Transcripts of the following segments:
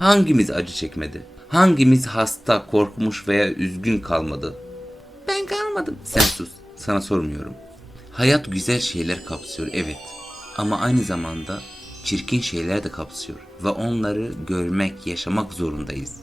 Hangimiz acı çekmedi? Hangimiz hasta, korkmuş veya üzgün kalmadı? Ben kalmadım. Sen sus. Sana sormuyorum. Hayat güzel şeyler kapsıyor evet. Ama aynı zamanda çirkin şeyler de kapsıyor. Ve onları görmek, yaşamak zorundayız.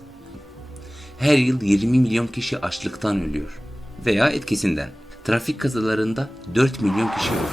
Her yıl 20 milyon kişi açlıktan ölüyor. Veya etkisinden. Trafik kazalarında 4 milyon kişi ölüyor.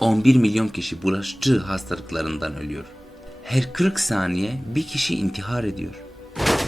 11 milyon kişi bulaşıcı hastalıklarından ölüyor. Her 40 saniye bir kişi intihar ediyor.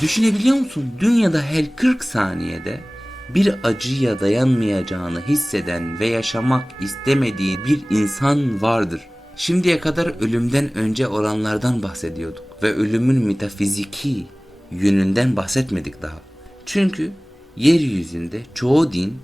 Düşünebiliyor musun? Dünyada her 40 saniyede bir acıya dayanmayacağını hisseden ve yaşamak istemediği bir insan vardır. Şimdiye kadar ölümden önce olanlardan bahsediyorduk ve ölümün metafiziki yönünden bahsetmedik daha. Çünkü yeryüzünde çoğu din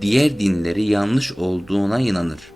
diğer dinleri yanlış olduğuna inanır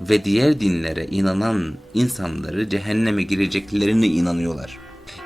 ve diğer dinlere inanan insanları cehenneme gireceklerine inanıyorlar.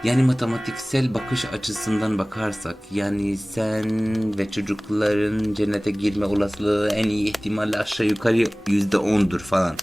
Yani matematiksel bakış açısından bakarsak yani sen ve çocukların cennete girme olasılığı en iyi ihtimalle aşağı yukarı yüzde ondur falan.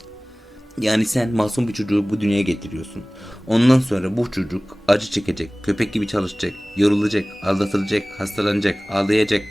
Yani sen masum bir çocuğu bu dünyaya getiriyorsun. Ondan sonra bu çocuk acı çekecek, köpek gibi çalışacak, yorulacak, aldatılacak, hastalanacak, ağlayacak.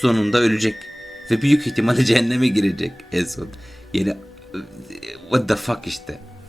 Sonunda ölecek. Ve büyük ihtimalle cehenneme girecek en son. Yani what the fuck işte.